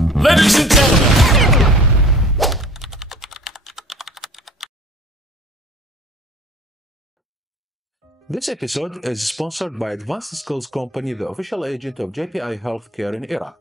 Ladies and gentlemen, This episode is sponsored by Advanced Skills Company, the official agent of JPI Healthcare in Iraq.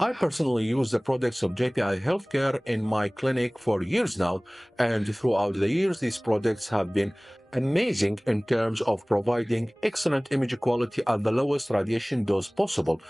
I personally use the products of JPI Healthcare in my clinic for years now, and throughout the years, these products have been amazing in terms of providing excellent image quality at the lowest radiation dose possible,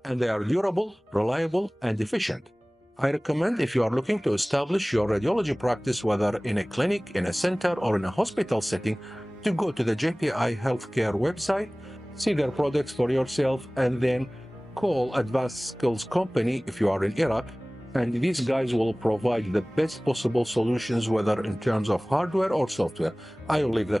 and they are durable, reliable, and efficient. I recommend if you are looking to establish your radiology practice, whether in a clinic, in a center, or in a hospital setting, to go to the JPI Healthcare website, see their products for yourself, and then call Advanced Skills Company if you are in Iraq. And these guys will provide the best possible solutions, whether in terms of hardware or software. I will leave the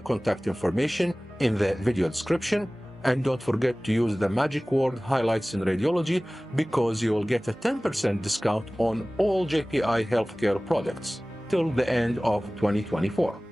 contact information in the video description. And don't forget to use the magic word highlights in radiology because you will get a 10% discount on all JPI healthcare products till the end of 2024.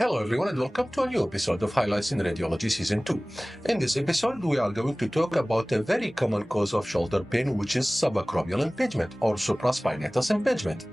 Hello everyone and welcome to a new episode of Highlights in Radiology Season 2. In this episode, we are going to talk about a very common cause of shoulder pain, which is subacromial impingement or supraspinatus impingement.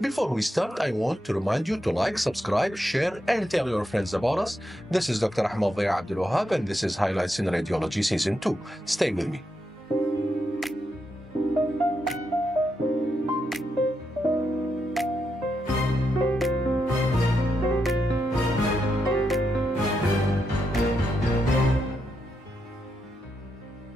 Before we start, I want to remind you to like, subscribe, share, and tell your friends about us. This is Dr. Dhia Abdul Wahab, and this is Highlights in Radiology Season 2. Stay with me.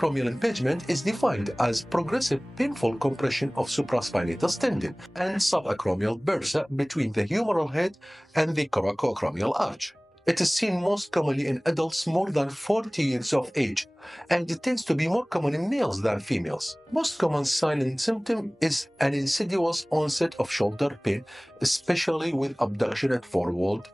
Subacromial impingement is defined as progressive painful compression of supraspinatus tendon and subacromial bursa between the humeral head and the coracoacromial arch. It is seen most commonly in adults more than 40 years of age, and it tends to be more common in males than females. Most common sign and symptom is an insidious onset of shoulder pain, especially with abduction and forward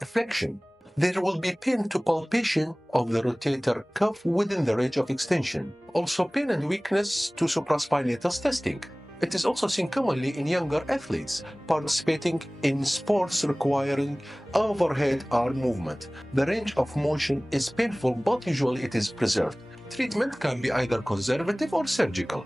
flexion there will be pain to palpation of the rotator cuff within the range of extension. Also pain and weakness to supraspinatus testing. It is also seen commonly in younger athletes participating in sports requiring overhead arm movement. The range of motion is painful, but usually it is preserved. Treatment can be either conservative or surgical.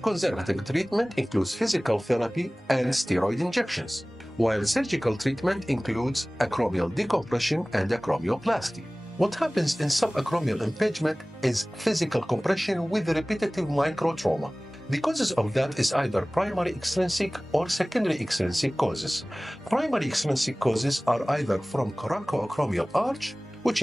Conservative treatment includes physical therapy and steroid injections while surgical treatment includes acromial decompression and acromioplasty. What happens in subacromial impingement is physical compression with repetitive microtrauma. The causes of that is either primary extrinsic or secondary extrinsic causes. Primary extrinsic causes are either from coracoacromial arch, which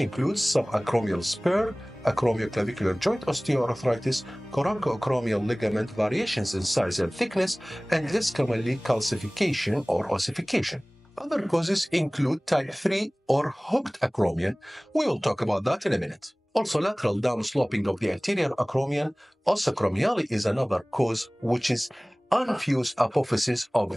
includes subacromial spur, acromioclavicular joint osteoarthritis, coracoacromial ligament variations in size and thickness, and less commonly calcification or ossification. Other causes include type 3 or hooked acromion. We will talk about that in a minute. Also, lateral downsloping of the anterior acromion, os acromiale is another cause, which is unfused apophysis of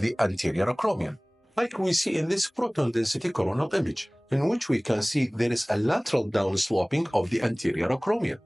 the anterior acromion. Like we see in this proton density coronal image in which we can see there is a lateral downsloping of the anterior acromion,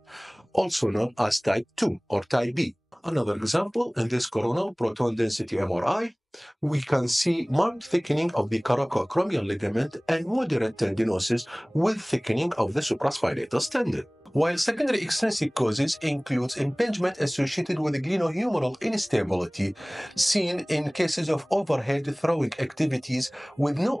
also known as type 2 or type B. Another example, in this coronal proton density MRI, we can see marked thickening of the coracoacromial ligament and moderate tendinosis with thickening of the supraspinatus tendon. While secondary extrinsic causes includes impingement associated with glenohumeral instability seen in cases of overhead throwing activities with no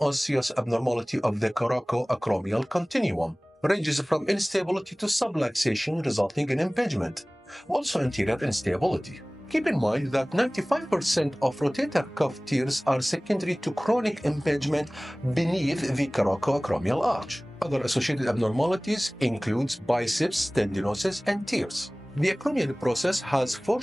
osseous abnormality of the coracoacromial continuum, ranges from instability to subluxation resulting in impingement, also anterior instability. Keep in mind that 95% of rotator cuff tears are secondary to chronic impingement beneath the coracoacromial arch. Other associated abnormalities includes biceps, tendinosis, and tears. The acromion process has four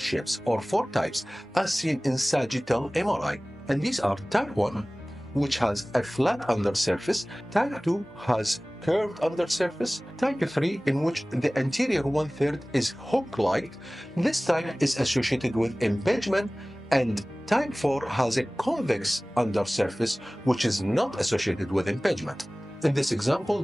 shapes or four types as seen in sagittal MRI, and these are type 1, which has a flat undersurface, type 2 has curved undersurface, type 3 in which the anterior one-third is hook-like. This type is associated with impingement and type 4 has a convex undersurface which is not associated with impingement. In this example,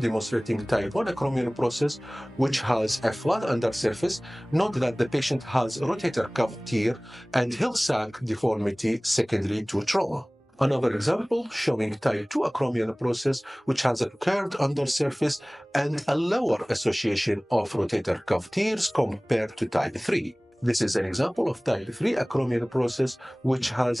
demonstrating type 1 acromion process, which has a flat undersurface, note that the patient has rotator cuff tear and Hill-Sachs deformity secondary to trauma. Another example showing type 2 acromion process, which has a curved undersurface and a lower association of rotator cuff tears compared to type 3. This is an example of type 3 acromion process which has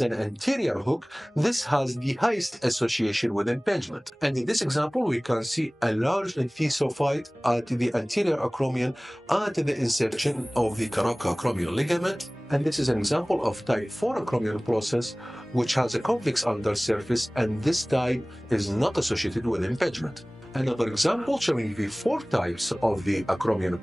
an anterior hook. This has the highest association with impingement. And in this example, we can see a large enthesophyte at the anterior acromion at the insertion of the coracoacromial ligament. And this is an example of type 4 acromion process which has a convex undersurface and this type is not associated with impingement. Another example showing the four types of the acromion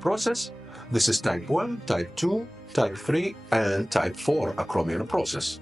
process. This is type 1, type 2, type 3, and type 4 acromion process.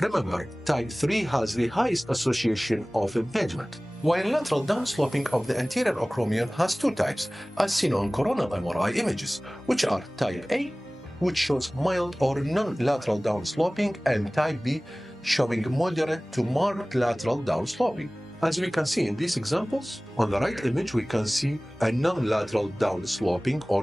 Remember, type 3 has the highest association of impingement, while lateral downsloping of the anterior acromion has two types, as seen on coronal MRI images, which are type A, which shows mild or non-lateral downsloping, and type B, showing moderate to marked lateral downsloping. As we can see in these examples, on the right image we can see a non-lateral downsloping or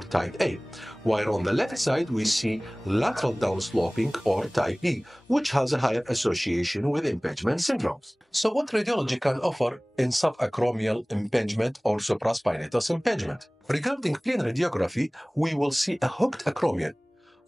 type A, while on the left side we see lateral downsloping or type B, which has a higher association with impingement syndromes. So what radiology can offer in subacromial impingement or supraspinatus impingement? Regarding plain radiography, we will see a hooked acromion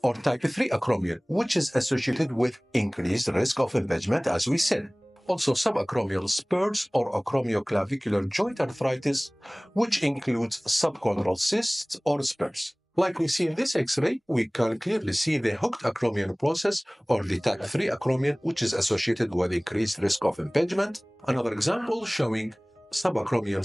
or type 3 acromion, which is associated with increased risk of impingement as we said also subacromial spurs or acromioclavicular joint arthritis, which includes subchondral cysts or spurs. Like we see in this X-ray, we can clearly see the hooked acromion process or the type 3 acromion, which is associated with increased risk of impingement. Another example showing subacromial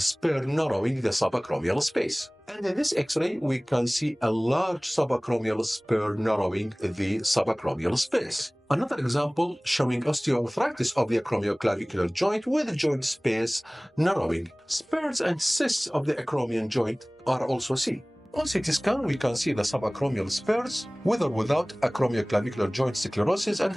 spur narrowing the subacromial space. And in this X-ray, we can see a large subacromial spur narrowing the subacromial space. Another example showing osteoarthritis of the acromioclavicular joint with joint space narrowing. Spurs and cysts of the acromion joint are also seen. On CT scan, we can see the subacromial spurs with or without acromioclavicular joint sclerosis and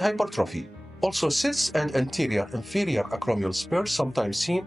hypertrophy. Also, cysts and anterior inferior acromial spurs sometimes seen.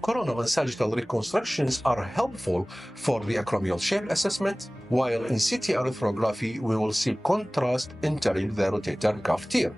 Coronal and sagittal reconstructions are helpful for the acromial shape assessment, while in CT arthrography we will see contrast entering the rotator cuff tear.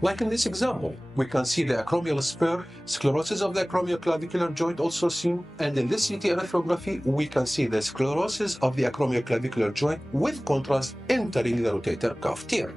Like in this example, we can see the acromial spur, sclerosis of the acromioclavicular joint also seen, and in this CT arthrography, we can see the sclerosis of the acromioclavicular joint with contrast entering the rotator cuff tear.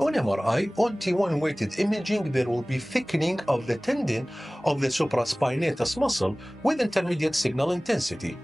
On MRI, on T1 weighted imaging, there will be thickening of the tendon of the supraspinatus muscle with intermediate signal intensity,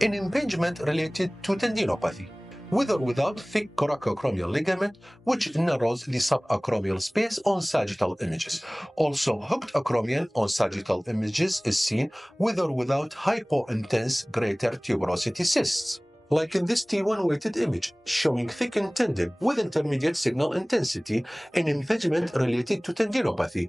an impingement related to tendinopathy, with or without thick coracoacromial ligament, which narrows the subacromial space on sagittal images. Also, hooked acromion on sagittal images is seen with or without hypointense greater tuberosity cysts like in this T1 weighted image, showing thickened tendon with intermediate signal intensity and impingement related to tendinopathy,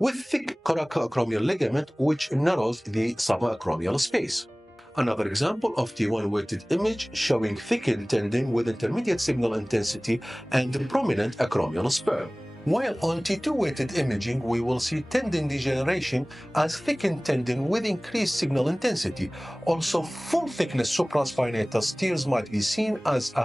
with thick coracoacromial ligament which narrows the subacromial space. Another example of T1 weighted image showing thickened tendon with intermediate signal intensity and prominent acromial spur. While on T2 weighted imaging, we will see tendon degeneration as thickened tendon with increased signal intensity. Also, full thickness supraspinatus tears might be seen as a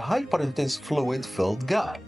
hyperintense fluid-filled gap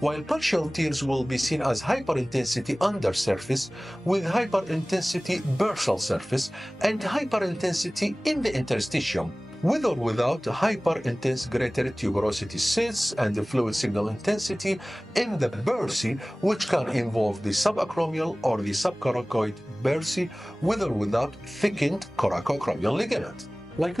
while partial tears will be seen as hyperintensity undersurface with hyperintensity bursal surface and hyperintensity in the interstitium with or without hyper-intense greater tuberosity cysts and the fluid signal intensity in the bursae, which can involve the subacromial or the subcoracoid bursae, with or without thickened coracoacromial ligament. Like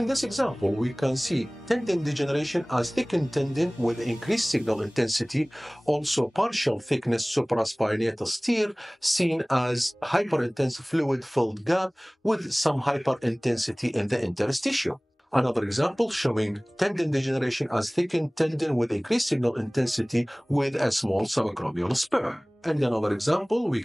in this example, we can see tendon degeneration as thickened tendon with increased signal intensity, also partial thickness supraspinatus tear seen as hyperintense fluid-filled gap with some hyperintensity in the interstitium. Another example showing tendon degeneration as thickened tendon with increased signal intensity with a small subacromial spur. And another example, we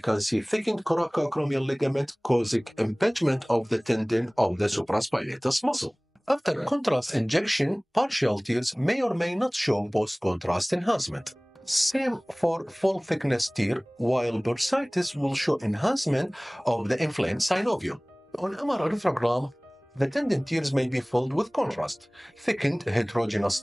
can see thickened coracoacromial ligament causing impingement of the tendon of the supraspinatus muscle. After contrast injection, partial tears may or may not show post-contrast enhancement. Same for full thickness tear, while bursitis will show enhancement of the inflamed synovium. On MR arthrogram, the tendon tears may be filled with contrast. Thickened heterogeneous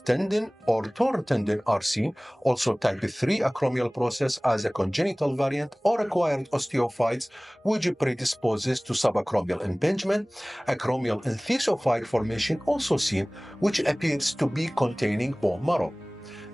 tendon or torn tendon are seen, also type 3 acromial process as a congenital variant or acquired osteophytes, which predisposes to subacromial impingement. Acromial enthesophyte formation also seen, which appears to be containing bone marrow.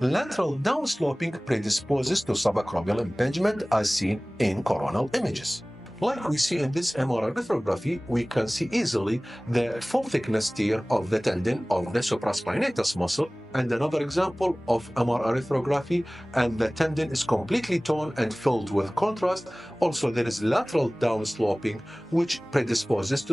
Lateral downsloping predisposes to subacromial impingement as seen in coronal images. Like we see in this MRI arthrography, we can see easily the full thickness tear of the tendon of the supraspinatus muscle. And another example of MR arthrography, and the tendon is completely torn and filled with contrast. Also, there is lateral downsloping, which predisposes to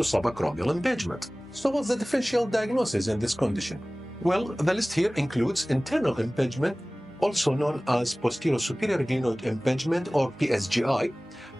subacromial impingement. So what's the differential diagnosis in this condition? Well, the list here includes internal impingement, also known as posterior superior glenoid impingement or PSGI,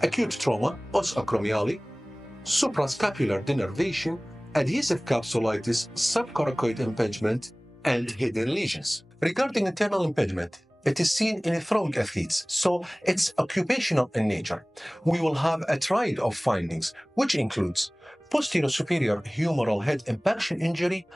acute trauma, os acromiale, suprascapular denervation, adhesive capsulitis, subcoracoid impingement, and hidden lesions. Regarding internal impingement, it is seen in throwing athletes, so it's occupational in nature. We will have a triad of findings, which includes posterior superior humeral head impaction injury,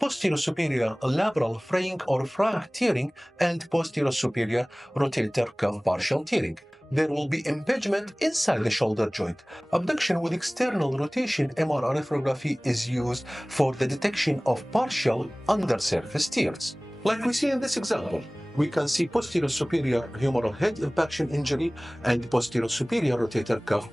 posterior superior labral fraying or frag tearing, and posterior superior rotator cuff partial tearing. There will be impingement inside the shoulder joint. Abduction with external rotation MR arthrography is used for the detection of partial undersurface tears. Like we see in this example, we can see posterior superior humeral head impaction injury and posterior superior rotator cuff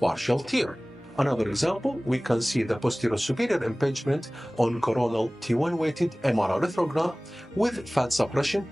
partial tear. Another example, we can see the posterior superior impingement on coronal T1 weighted MR arthrogram with fat suppression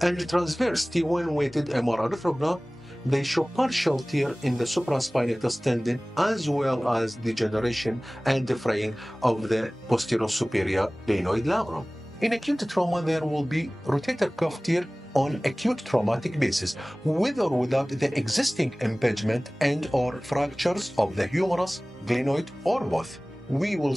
and transverse T1 weighted MR arthrogram. They show partial tear in the supraspinatus tendon as well as degeneration and fraying of the posterior superior glenoid labrum. In acute trauma, there will be rotator cuff tear on acute traumatic basis with or without the existing impingement and or fractures of the humerus, glenoid or both. We will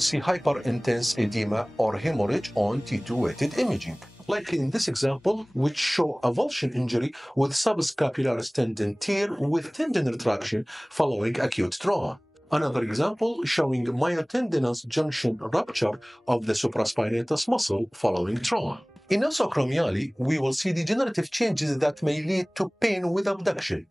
see hyperintense edema or hemorrhage on T2 weighted imaging. Like in this example, which show avulsion injury with subscapular tendon tear with tendon retraction following acute trauma. Another example showing myotendinous junction rupture of the supraspinatus muscle following trauma. In acromiale, we will see degenerative changes that may lead to pain with abduction.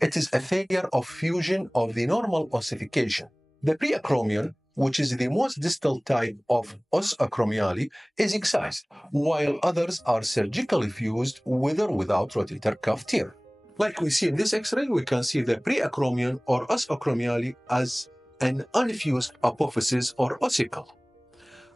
It is a failure of fusion of the normal ossification. The preacromion, which is the most distal type of os acromiale, is excised, while others are surgically fused with or without rotator cuff tear. Like we see in this X-ray, we can see the preacromion or os acromiale as an unfused apophysis or ossicle.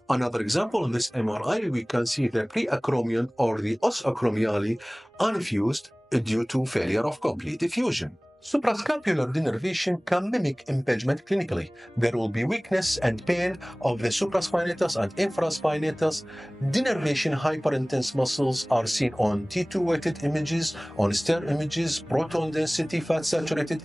Another example in this MRI, we can see the preacromion or the os acromiale unfused due to failure of complete fusion. Suprascapular denervation can mimic impingement clinically. There will be weakness and pain of the supraspinatus and infraspinatus. Denervation hyperintense muscles are seen on T2 weighted images, on STIR images, proton density fat saturated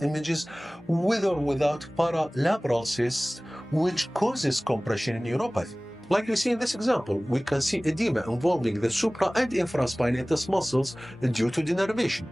images, with or without paralabral cysts, which causes compression in neuropathy. Like we see in this example, we can see edema involving the supra and infraspinatus muscles due to denervation.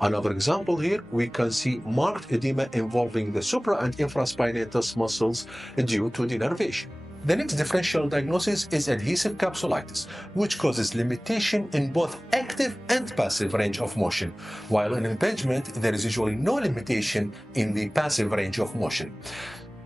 Another example here, we can see marked edema involving the supra and infraspinatus muscles due to denervation. The next differential diagnosis is adhesive capsulitis, which causes limitation in both active and passive range of motion, while in impingement there is usually no limitation in the passive range of motion.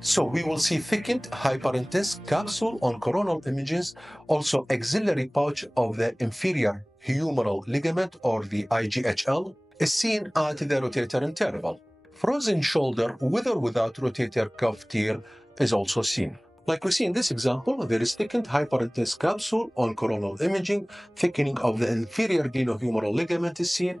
So we will see thickened hyperintense capsule on coronal images, also axillary pouch of the inferior humeral ligament or the IGHL is seen at the rotator interval. Frozen shoulder with or without rotator cuff tear is also seen. Like we see in this example, there is thickened hyperintense capsule on coronal imaging, thickening of the inferior glenohumeral ligament is seen,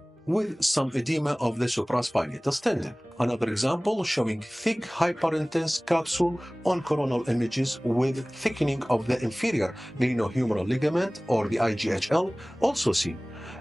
with some edema of the supraspinatus tendon. Another example showing thick hyperintense capsule on coronal images with thickening of the inferior glenohumeral ligament or the IGHL also seen.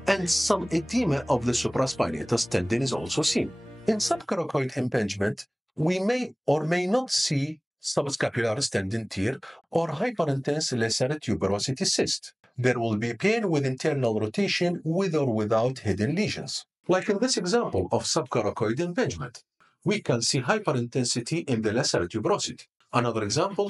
And some edema of the supraspinatus tendon is also seen. In subcoracoid impingement, we may or may not see subscapular tendon tear or hyperintense lesser tuberosity cyst there will be pain with internal rotation with or without hidden lesions. Like in this example of subcoracoid impingement, we can see hyperintensity in the lesser tuberosity. Another example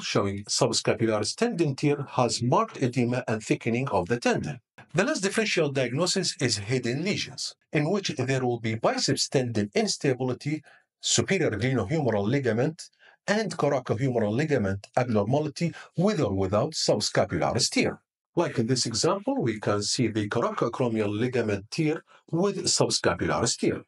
showing subscapular tendon tear has marked edema and thickening of the tendon. The last differential diagnosis is hidden lesions, in which there will be biceps tendon instability, superior glenohumeral ligament, and coracohumeral ligament abnormality with or without subscapular tear. Like in this example, we can see the coracoacromial ligament tear with subscapularis tear.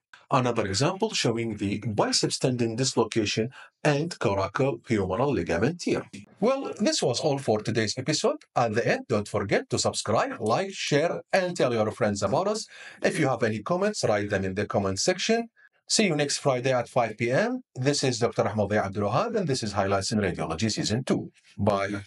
Another example showing the biceps tendon dislocation and coracohumeral ligament tear. Well, this was all for today's episode. At the end, don't forget to subscribe, like, share, and tell your friends about us. If you have any comments, write them in the comment section. See you next Friday at 5 p.m. This is Dr. Ahmed Abdul and this is Highlights in Radiology Season 2. Bye.